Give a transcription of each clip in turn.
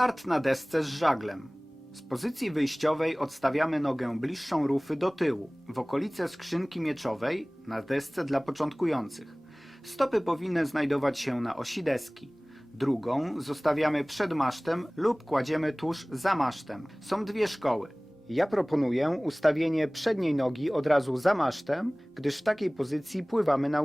Start na desce z żaglem. Z pozycji wyjściowej odstawiamy nogę bliższą rufy do tyłu, w okolice skrzynki mieczowej, na desce dla początkujących. Stopy powinny znajdować się na osi deski. Drugą zostawiamy przed masztem lub kładziemy tuż za masztem. Są dwie szkoły. Ja proponuję ustawienie przedniej nogi od razu za masztem, gdyż w takiej pozycji pływamy na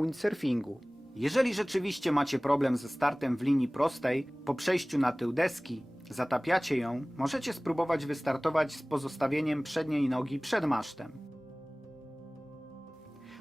windsurfingu. Jeżeli rzeczywiście macie problem ze startem w linii prostej, po przejściu na tył deski, zatapiacie ją, możecie spróbować wystartować z pozostawieniem przedniej nogi przed masztem.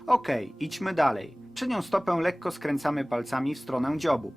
Ok, idźmy dalej. Przednią stopę lekko skręcamy palcami w stronę dziobu.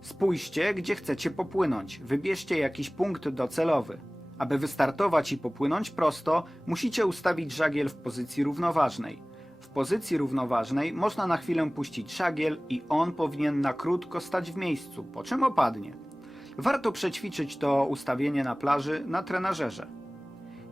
Spójrzcie, gdzie chcecie popłynąć. Wybierzcie jakiś punkt docelowy. Aby wystartować i popłynąć prosto, musicie ustawić żagiel w pozycji równoważnej. W pozycji równoważnej można na chwilę puścić żagiel i on powinien na krótko stać w miejscu, po czym opadnie. Warto przećwiczyć to ustawienie na plaży na trenażerze.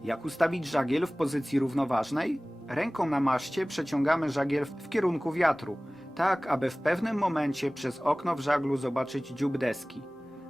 Jak ustawić żagiel w pozycji równoważnej? Ręką na maszcie przeciągamy żagiel w kierunku wiatru, tak aby w pewnym momencie przez okno w żaglu zobaczyć dziób deski.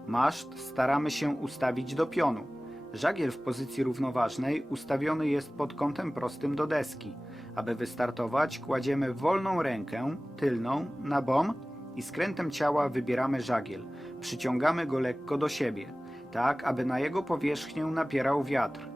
Maszt staramy się ustawić do pionu. Żagiel w pozycji równoważnej ustawiony jest pod kątem prostym do deski. Aby wystartować, kładziemy wolną rękę, tylną, na bom i skrętem ciała wybieramy żagiel. Przyciągamy go lekko do siebie, tak aby na jego powierzchnię napierał wiatr.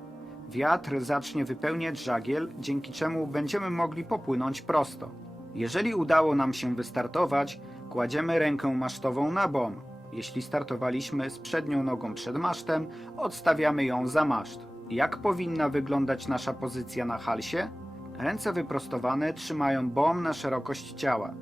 Wiatr zacznie wypełniać żagiel, dzięki czemu będziemy mogli popłynąć prosto. Jeżeli udało nam się wystartować, kładziemy rękę masztową na bom. Jeśli startowaliśmy z przednią nogą przed masztem, odstawiamy ją za maszt. Jak powinna wyglądać nasza pozycja na halsie? Ręce wyprostowane trzymają bom na szerokość ciała.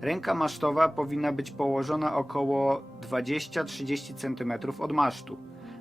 Ręka masztowa powinna być położona około 20-30 cm od masztu.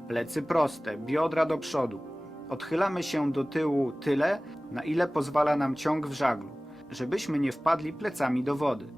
Plecy proste, biodra do przodu. Odchylamy się do tyłu tyle, na ile pozwala nam ciąg w żaglu, żebyśmy nie wpadli plecami do wody.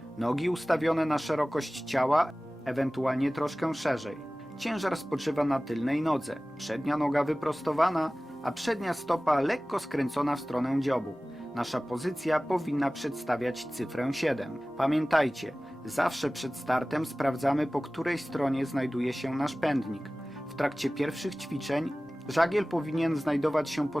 Nogi ustawione na szerokość ciała, ewentualnie troszkę szerzej. Ciężar spoczywa na tylnej nodze, przednia noga wyprostowana, a przednia stopa lekko skręcona w stronę dziobu. Nasza pozycja powinna przedstawiać cyfrę 7. Pamiętajcie, zawsze przed startem sprawdzamy po której stronie znajduje się nasz pędnik. W trakcie pierwszych ćwiczeń żagiel powinien znajdować się po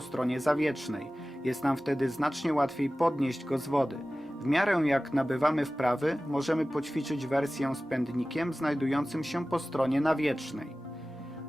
stronie zawietrznej. Jest nam wtedy znacznie łatwiej podnieść go z wody. W miarę jak nabywamy wprawy, możemy poćwiczyć wersję z pędnikiem znajdującym się po stronie nawietrznej.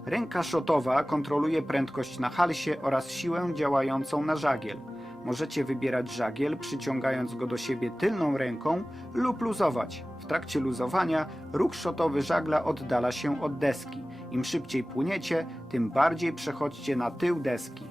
Ręka szotowa kontroluje prędkość na halsie oraz siłę działającą na żagiel. Możecie wybierać żagiel, przyciągając go do siebie tylną ręką lub luzować. W trakcie luzowania róg szotowy żagla oddala się od deski. Im szybciej płyniecie, tym bardziej przechodźcie na tył deski.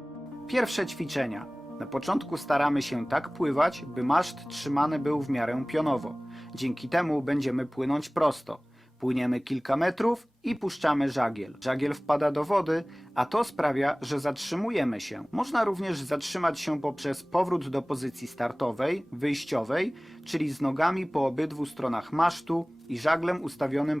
Pierwsze ćwiczenia. Na początku staramy się tak pływać, by maszt trzymany był w miarę pionowo. Dzięki temu będziemy płynąć prosto. Płyniemy kilka metrów i puszczamy żagiel. Żagiel wpada do wody, a to sprawia, że zatrzymujemy się. Można również zatrzymać się poprzez powrót do pozycji startowej, wyjściowej, czyli z nogami po obydwu stronach masztu i żaglem ustawionym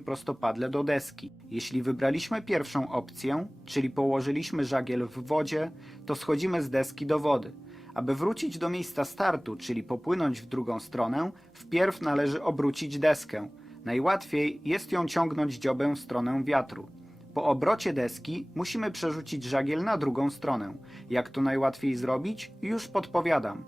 prostopadle do deski. Jeśli wybraliśmy pierwszą opcję, czyli położyliśmy żagiel w wodzie, to schodzimy z deski do wody. Aby wrócić do miejsca startu, czyli popłynąć w drugą stronę, wpierw należy obrócić deskę. Najłatwiej jest ją ciągnąć dziobem w stronę wiatru. Po obrocie deski musimy przerzucić żagiel na drugą stronę. Jak to najłatwiej zrobić? Już podpowiadam.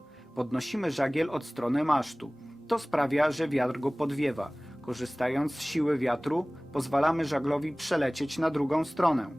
Podnosimy żagiel od strony masztu. To sprawia, że wiatr go podwiewa. Korzystając z siły wiatru, pozwalamy żaglowi przelecieć na drugą stronę.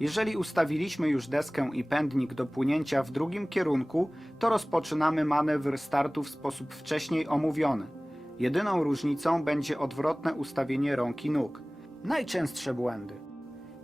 Jeżeli ustawiliśmy już deskę i pędnik do płynięcia w drugim kierunku, to rozpoczynamy manewr startu w sposób wcześniej omówiony. Jedyną różnicą będzie odwrotne ustawienie rąk i nóg. Najczęstsze błędy.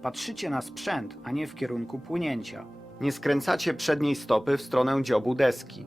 Patrzycie na sprzęt, a nie w kierunku płynięcia. Nie skręcacie przedniej stopy w stronę dziobu deski.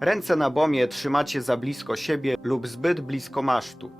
Ręce na bomie trzymacie za blisko siebie lub zbyt blisko masztu.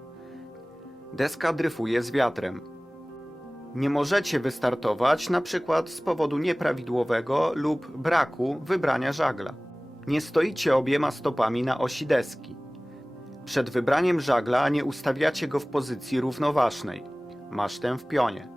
Deska dryfuje z wiatrem. Nie możecie wystartować przykład z powodu nieprawidłowego lub braku wybrania żagla. Nie stoicie obiema stopami na osi deski. Przed wybraniem żagla nie ustawiacie go w pozycji równoważnej, masztem w pionie.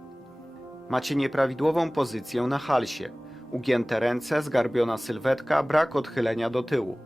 Macie nieprawidłową pozycję na halsie, ugięte ręce, zgarbiona sylwetka, brak odchylenia do tyłu.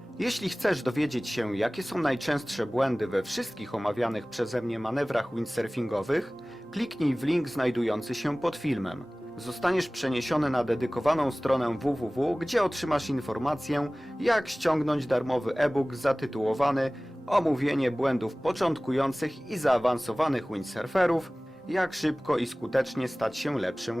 Jeśli chcesz dowiedzieć się, jakie są najczęstsze błędy we wszystkich omawianych przeze mnie manewrach windsurfingowych, kliknij w link znajdujący się pod filmem. Zostaniesz przeniesiony na dedykowaną stronę www, gdzie otrzymasz informację, jak ściągnąć darmowy e-book zatytułowany Omówienie błędów początkujących i zaawansowanych windsurferów, jak szybko i skutecznie stać się lepszym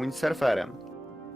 windsurferem.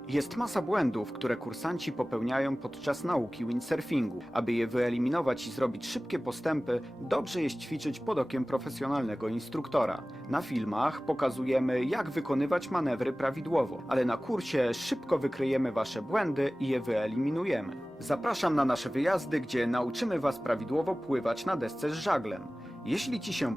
Jest masa błędów, które kursanci popełniają podczas nauki windsurfingu. Aby je wyeliminować i zrobić szybkie postępy, dobrze jest ćwiczyć pod okiem profesjonalnego instruktora. Na filmach pokazujemy, jak wykonywać manewry prawidłowo, ale na kursie szybko wykryjemy Wasze błędy i je wyeliminujemy. Zapraszam na nasze wyjazdy, gdzie nauczymy Was prawidłowo pływać na desce z żaglem. Jeśli Ci się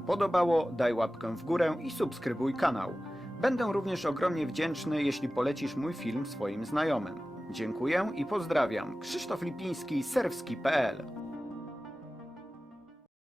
podobało, daj łapkę w górę i subskrybuj kanał. Będę również ogromnie wdzięczny, jeśli polecisz mój film swoim znajomym. Dziękuję i pozdrawiam. Krzysztof Lipiński, serwski.pl